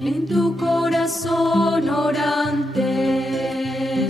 en tu corazón orante,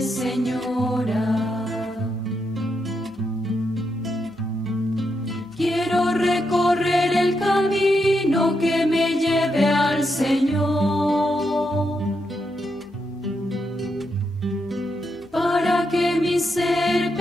Señora. Quiero recorrer el camino que me lleve al Señor. Para que mi ser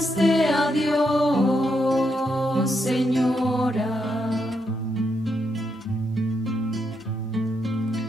presentaste a Dios, Señora.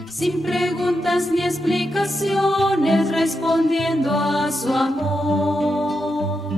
Sin preguntas ni explicaciones, respondiendo a su amor.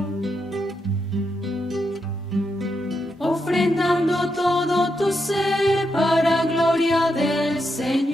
Ofrendando todo tu ser para gloria del Señor.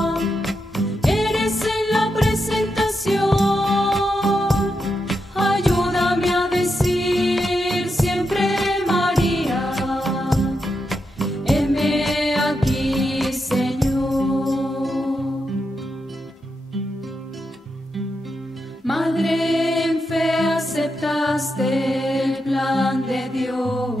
Madre en fe aceptaste el plan de Dios.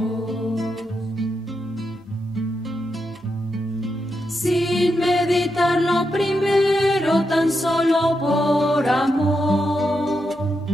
Sin meditarlo primero, tan solo por amor.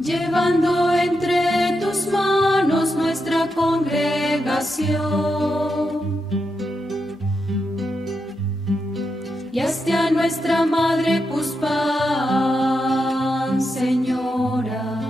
Llevando entre tus manos nuestra congregación. Nuestra Madre Puspan, Señora.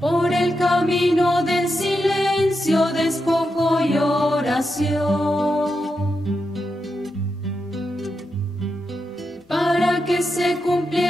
Por el camino del silencio, despojo y oración. Para que se cumpliera